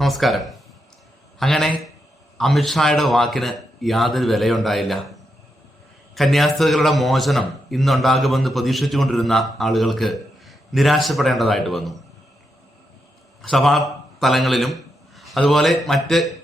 നമസ്കാരം. അങ്ങനെ അമിത്ഷായുടെ വാക്കിന് യാതൊരു വിലയുണ്ടായില്ല. കന്യാസ്ത്രീകളുടെ മോചനം ഇന്നുണ്ടാകുമെന്ന് പ്രതീക്ഷിച്ചുകൊണ്ടിരുന്ന ആളുകൾക്ക് നിരാശപ്പെടേണ്ടതായിട്ട് വന്നു. സഭാ തലങ്ങളിലും അതുപോലെ മറ്റ്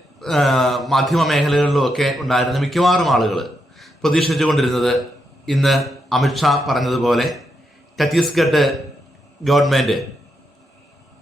മാധ്യമ മേഖലകളിലും ഒക്കെ ഉണ്ടായിരുന്ന മിക്കവാറും ആളുകൾ പ്രതീക്ഷിച്ചുകൊണ്ടിരുന്നത് ഇന്ന് അമിത്ഷാ പറഞ്ഞതുപോലെ ഛത്തീസ്ഗഡ് ഗവൺമെന്റ്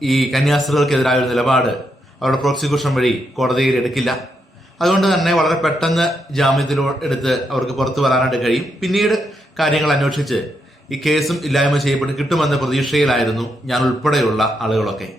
ഈ കന്യാസ്ത്രീകൾക്കെതിരായ ഒരു നിലപാട് അവരുടെ പ്രോസിക്യൂഷൻ വഴി കോടതിയിൽ എടുക്കില്ല. അതുകൊണ്ട് തന്നെ വളരെ പെട്ടെന്ന് ജാമ്യത്തിലോ എടുത്ത് അവർക്ക് പുറത്തു വരാനായിട്ട് കഴിയും. പിന്നീട് കാര്യങ്ങൾ അന്വേഷിച്ച് ഈ കേസും ഇല്ലായ്മ ചെയ്യപ്പെട്ട് കിട്ടുമെന്ന പ്രതീക്ഷയിലായിരുന്നു ഞാൻ ഉൾപ്പെടെയുള്ള ആളുകളൊക്കെ.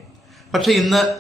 പക്ഷെ ഇന്ന്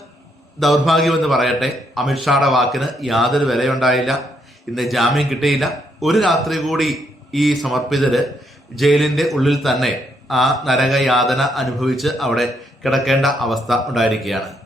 ദൗർഭാഗ്യമെന്ന് പറയട്ടെ അമിത്ഷായുടെ വാക്കിന് യാതൊരു വിലയുണ്ടായില്ല. ഇന്ന് ജാമ്യം കിട്ടിയില്ല. ഒരു രാത്രി കൂടി ഈ സമർപ്പിതര് ജയിലിന്റെ ഉള്ളിൽ തന്നെ ആ നരകയാതന അനുഭവിച്ച് അവിടെ കിടക്കേണ്ട അവസ്ഥ ഉണ്ടായിരിക്കുകയാണ്.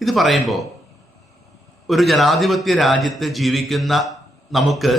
ഇത് പറയുമ്പോൾ ഒരു ജനാധിപത്യ രാജ്യത്ത് ജീവിക്കുന്ന നമുക്ക്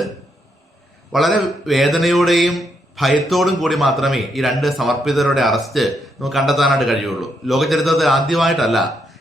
വളരെ വേദനയോടെയും ഭയത്തോടും കൂടി മാത്രമേ ഈ രണ്ട് സമർപ്പിതരുടെ അറസ്റ്റ് നമുക്ക് കണ്ടെത്താനായിട്ട് കഴിയുള്ളൂ. ലോകചരിത്രത്തിൽ ആദ്യമായിട്ടല്ല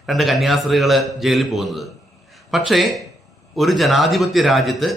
രണ്ട് കന്യാസ്ത്രീകൾ ജയിലിൽ പോകുന്നത്. പക്ഷേ ഒരു ജനാധിപത്യ രാജ്യത്ത്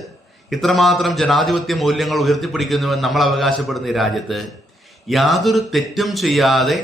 ഇത്രമാത്രം ജനാധിപത്യ മൂല്യങ്ങൾ ഉയർത്തിപ്പിടിക്കുന്നുവെന്ന് നമ്മൾ അവകാശപ്പെടുന്ന ഈ രാജ്യത്ത് യാതൊരു തെറ്റും ചെയ്യാതെ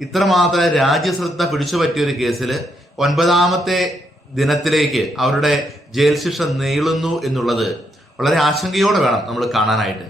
ഇത്രമാത്രം രാജ്യശ്രദ്ധ പിടിച്ചു പറ്റിയ ഒരു കേസിൽ ഒൻപതാമത്തെ ദിനത്തിലേക്ക് അവരുടെ ജയിൽ ശിക്ഷ നീളുന്നു എന്നുള്ളത് വളരെ ആശങ്കയോടെ വേണം നമ്മൾ കാണാനായിട്ട്.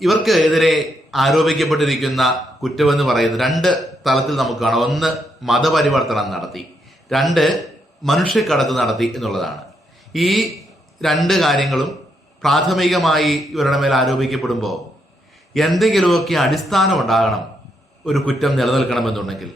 ഇവർക്ക് എതിരെ ആരോപിക്കപ്പെട്ടിരിക്കുന്ന കുറ്റമെന്ന് പറയുന്നത് രണ്ട് തലത്തിൽ നമുക്ക് കാണാം. ഒന്ന് മതപരിവർത്തനം നടത്തി രണ്ട് മനുഷ്യക്കടത്ത് നടത്തി എന്നുള്ളതാണ്. ഈ രണ്ട് കാര്യങ്ങളും പ്രാഥമികമായി ഇവരുടെ മേൽ ആരോപിക്കപ്പെടുമ്പോൾ എന്തെങ്കിലുമൊക്കെ അടിസ്ഥാനം ഉണ്ടാകണം ഒരു കുറ്റം നിലനിൽക്കണമെന്നുണ്ടെങ്കിൽ.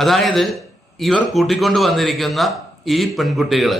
അതായത് ഇവർ കൂട്ടിക്കൊണ്ടു വന്നിരിക്കുന്ന ഈ പെൺകുട്ടികൾ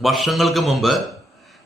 വർഷങ്ങൾക്ക് മുമ്പ്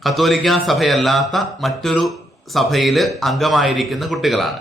കത്തോലിക്ക സഭയല്ലാത്ത മറ്റൊരു സഭയിൽ അംഗമായിരിക്കുന്ന കുട്ടികളാണ്.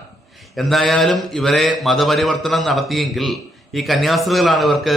എന്തായാലും ഇവരെ മതപരിവർത്തനം നടത്തിയെങ്കിൽ ഈ കന്യാസ്ത്രീകളാണ് ഇവർക്ക്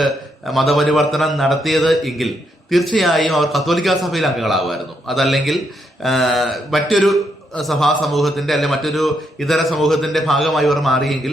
മതപരിവർത്തനം നടത്തിയത് എങ്കിൽ തീർച്ചയായും അവർ കത്തോലിക്ക സഭയിൽ അംഗങ്ങളാകുമായിരുന്നു അതല്ലെങ്കിൽ മറ്റൊരു സഭാ സമൂഹത്തിന്റെ അല്ലെങ്കിൽ മറ്റൊരു ഇതര സമൂഹത്തിന്റെ ഭാഗമായി ഇവർ മാറിയെങ്കിൽ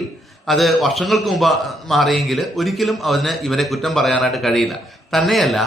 അത് വർഷങ്ങൾക്ക് മുമ്പ് മാറിയെങ്കിൽ ഒരിക്കലും അതിന് ഇവരെ കുറ്റം പറയാനായിട്ട് കഴിയില്ല. തന്നെയല്ല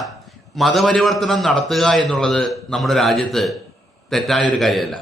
മതപരിവർത്തനം നടത്തുക എന്നുള്ളത് നമ്മുടെ രാജ്യത്ത് തെറ്റായ ഒരു കാര്യമല്ല.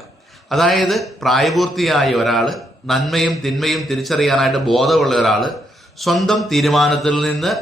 അതായത് പ്രായപൂർത്തിയായ ഒരാൾ നന്മയും തിന്മയും തിരിച്ചറിയാനായിട്ട് ബോധമുള്ള ഒരാൾ സ്വന്തം തീരുമാനത്തിൽ നിന്ന്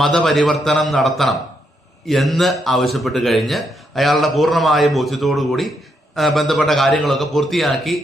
മതപരിവർത്തനം നടത്തണം എന്ന് ആവശ്യപ്പെട്ട് കഴിഞ്ഞ് അയാളുടെ പൂർണമായ കൂടി ബന്ധപ്പെട്ട കാര്യങ്ങളൊക്കെ പൂർത്തിയാക്കി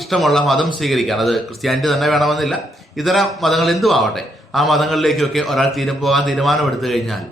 ഇഷ്ടമുള്ള മതം സ്വീകരിക്കാൻ. അത് ക്രിസ്ത്യാനിറ്റി തന്നെ വേണമെന്നില്ല. ഇതര മതങ്ങൾ എന്തും ആവട്ടെ ആ മതങ്ങളിലേക്കൊക്കെ ഒരാൾ തീരെ പോകാൻ തീരുമാനമെടുത്തു കഴിഞ്ഞാൽ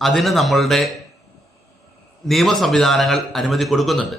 അതിന് നമ്മളുടെ നിയമ സംവിധാനങ്ങൾ അനുമതി കൊടുക്കുന്നുണ്ട്.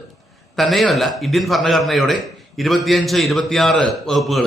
തന്നെയുമല്ല ഇന്ത്യൻ ഭരണഘടനയുടെ ഇരുപത്തിയഞ്ച് ഇരുപത്തിയാറ് വകുപ്പുകൾ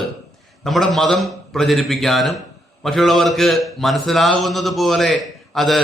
നമ്മുടെ മതം പ്രചരിപ്പിക്കാനും മറ്റുള്ളവർക്ക് മനസ്സിലാകുന്നത് പോലെ അത്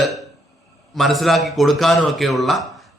മനസ്സിലാക്കി കൊടുക്കാനും ഒക്കെയുള്ള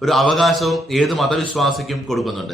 ഒരു അവകാശവും ഏത് മതവിശ്വാസിക്കും കൊടുക്കുന്നുണ്ട്.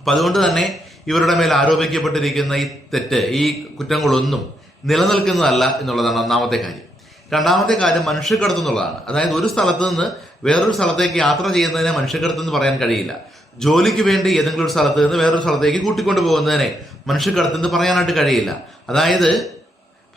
അപ്പൊ അതുകൊണ്ട് തന്നെ ഇവരുടെ മേൽ ആരോപിക്കപ്പെട്ടിരിക്കുന്ന ഈ തെറ്റ് ഈ കുറ്റങ്ങളൊന്നും നിലനിൽക്കുന്നതല്ല എന്നുള്ളതാണ് ഒന്നാമത്തെ കാര്യം. രണ്ടാമത്തെ കാര്യം മനുഷ്യക്കടത്ത് എന്നുള്ളതാണ്. അതായത് ഒരു സ്ഥലത്ത് നിന്ന് വേറൊരു സ്ഥലത്തേക്ക് യാത്ര ചെയ്യുന്നതിനെ മനുഷ്യക്കടത്ത് എന്ന് പറയാൻ കഴിയില്ല. ജോലിക്ക് വേണ്ടി ഏതെങ്കിലും ഒരു സ്ഥലത്ത് നിന്ന് വേറൊരു സ്ഥലത്തേക്ക് കൂട്ടിക്കൊണ്ടു പോകുന്നതിനെ മനുഷ്യക്കടത്ത് എന്ന് പറയാനായിട്ട് കഴിയില്ല. അതായത്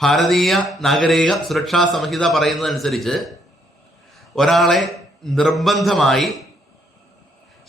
ഭാരതീയ നാഗരിക സുരക്ഷാ സംഹിത പറയുന്നതനുസരിച്ച് ഒരാളെ നിർബന്ധമായി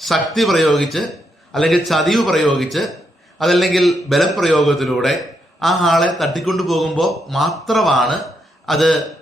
ശക്തി പ്രയോഗിച്ച് അല്ലെങ്കിൽ ചതിവ് പ്രയോഗിച്ച് അതല്ലെങ്കിൽ ബലപ്രയോഗത്തിലൂടെ ആ ആളെ തട്ടിക്കൊണ്ടു പോകുമ്പോൾ മാത്രമാണ് അത്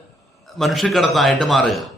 മനുഷ്യക്കടത്തായിട്ട് മാറുക.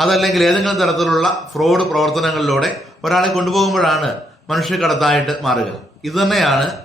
അതല്ലെങ്കിൽ ഏതെങ്കിലും തരത്തിലുള്ള ഫ്രോഡ് പ്രവർത്തനങ്ങളിലൂടെ ഒരാളെ കൊണ്ടുപോകുമ്പോഴാണ് മനുഷ്യക്കടത്തായിട്ട് മാറുക. ഇത് തന്നെയാണ്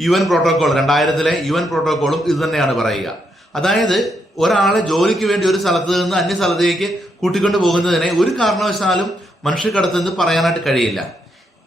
യു എൻ പ്രോട്ടോകോൾ. രണ്ടായിരത്തിലെ യു എൻ പ്രോട്ടോകോളും ഇത് തന്നെയാണ് പറയുക. അതായത് ഒരാളെ ജോലിക്ക് വേണ്ടി ഒരു സ്ഥലത്ത് നിന്ന് അന്യ സ്ഥലത്തേക്ക് കൂട്ടിക്കൊണ്ടു പോകുന്നതിനെ ഒരു കാരണവശാലും മനുഷ്യക്കടത്ത് എന്ന് പറയാനായിട്ട് കഴിയില്ല.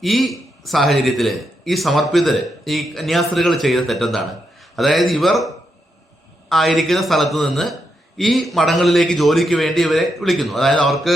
ഈ സാഹചര്യത്തിൽ ഈ സമർപ്പിതര് ഈ കന്യാസ്ത്രീകൾ ചെയ്ത തെറ്റെന്താണ്? അതായത് ഇവർ ആയിരിക്കുന്ന സ്ഥലത്ത് നിന്ന് ഈ മഠങ്ങളിലേക്ക് ജോലിക്ക് വേണ്ടി ഇവരെ വിളിക്കുന്നു. അതായത് അവർക്ക്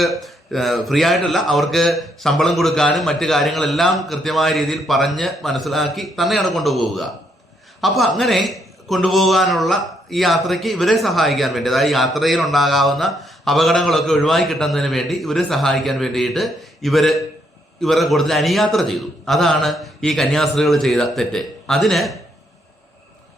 ഫ്രീ ആയിട്ടല്ല അവർക്ക് ശമ്പളം കൊടുക്കാനും മറ്റു കാര്യങ്ങളെല്ലാം കൃത്യമായ രീതിയിൽ പറഞ്ഞ് മനസ്സിലാക്കി തന്നെയാണ് കൊണ്ടുപോവുക. അപ്പോൾ അങ്ങനെ കൊണ്ടുപോകാനുള്ള ഈ യാത്രയ്ക്ക് ഇവരെ സഹായിക്കാൻ വേണ്ടി അതായത് യാത്രയിൽ ഉണ്ടാകാവുന്ന അപകടങ്ങളൊക്കെ ഒഴിവാക്കി കിട്ടുന്നതിന് വേണ്ടി ഇവരെ സഹായിക്കാൻ വേണ്ടിയിട്ട് ഇവർ ഇവരുടെ കൂട്ടത്തിൽ അനുയാത്ര ചെയ്തു. അതാണ് ഈ കന്യാസ്ത്രീകൾ ചെയ്ത തെറ്റ്. അതിന്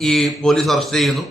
ഈ പോലീസ് അറസ്റ്റ് ചെയ്യുന്നു.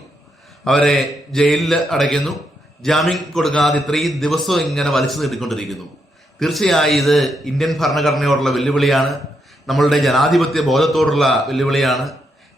അവരെ ജയിലിൽ അടയ്ക്കുന്നു. ജാമ്യം കൊടുക്കാതെ ഇത്രയും ദിവസവും ഇങ്ങനെ വലിച്ചു നീട്ടിക്കൊണ്ടിരിക്കുന്നു. തീർച്ചയായും ഇത് ഇന്ത്യൻ ഭരണഘടനയോടുള്ള വെല്ലുവിളിയാണ്. നമ്മളുടെ ജനാധിപത്യ ബോധത്തോടുള്ള വെല്ലുവിളിയാണ്.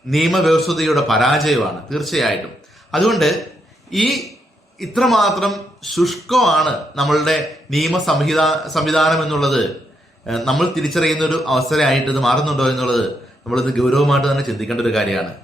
നിയമവ്യവസ്ഥതയുടെ പരാജയമാണ് തീർച്ചയായിട്ടും. അതുകൊണ്ട് ഈ ഇത്രമാത്രം ശുഷ്കമാണ് നമ്മളുടെ നിയമ സംഹിത സംവിധാനം എന്നുള്ളത്. നമ്മൾ തിരിച്ചറിയുന്ന ഒരു അവസരമായിട്ട് ഇത് മാറുന്നുണ്ടോ എന്നുള്ളത് നമ്മളിത് ഗൗരവമായിട്ട് തന്നെ ചിന്തിക്കേണ്ട ഒരു കാര്യമാണ്.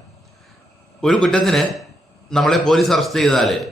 ഒരു കുറ്റത്തിന് നമ്മളെ പോലീസ് അറസ്റ്റ് ചെയ്താൽ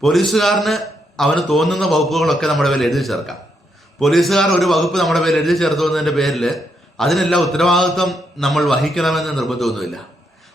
പോലീസുകാരന് അവന് തോന്നുന്ന വകുപ്പുകളൊക്കെ നമ്മുടെ പേരിൽ എഴുതി ചേർക്കാം. പോലീസുകാർ ഒരു വകുപ്പ് നമ്മുടെ പേരിൽ എഴുതി ചേർത്തു എന്നതിന്റെ പേരിൽ അതിനെല്ലാം ഉത്തരവാദിത്വം നമ്മൾ വഹിക്കണമെന്ന് നിർബന്ധമൊന്നുമില്ല.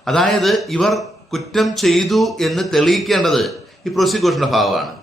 അതായത് ഇവർ കുറ്റം ചെയ്തു എന്ന് തെളിയിക്കേണ്ടത് ഈ പ്രോസിക്യൂഷന്റെ ഭാഗമാണ്.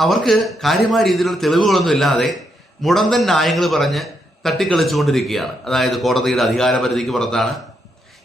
അവർക്ക് കാര്യമായ രീതിയിലുള്ള തെളിവുകളൊന്നും ഇല്ലാതെ മുടന്തൻ ന്യായങ്ങൾ പറഞ്ഞ് തട്ടിക്കളിച്ചുകൊണ്ടിരിക്കുകയാണ്. അതായത് കോടതിയുടെ അധികാരപരിധിക്ക് പുറത്താണ്.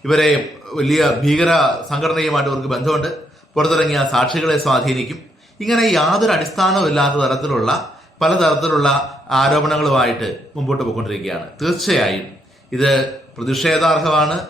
ഇവരെ വലിയ ഭീകര സംഘടനയുമായിട്ട് ഇവർക്ക് ബന്ധമുണ്ട്. പുറത്തിറങ്ങിയ സാക്ഷികളെ സ്വാധീനിക്കും. ഇങ്ങനെ യാതൊരു അടിസ്ഥാനവും ഇല്ലാത്ത തരത്തിലുള്ള പലതരത്തിലുള്ള ആരോപണങ്ങളുമായിട്ട് മുമ്പോട്ട് പോയിക്കൊണ്ടിരിക്കുകയാണ്. തീർച്ചയായും ഇത് പ്രതിഷേധാർഹമാണ്.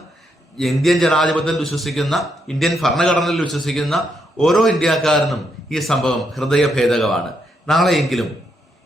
ഇന്ത്യൻ ജനാധിപത്യത്തിൽ വിശ്വസിക്കുന്ന ഇന്ത്യൻ ഭരണഘടനയിൽ വിശ്വസിക്കുന്ന ഓരോ ഇന്ത്യക്കാരനും ഈ സംഭവം ഹൃദയഭേദകമാണ്. നാളെയെങ്കിലും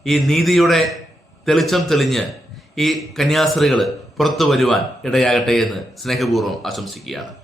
ഈ നീതിയുടെ തെളിച്ചം തെളിഞ്ഞ് ഈ കന്യാസ്ത്രീകൾ പുറത്തു വരുവാൻ ഇടയാകട്ടെ എന്ന് സ്നേഹപൂർവം ആശംസിക്കുകയാണ്.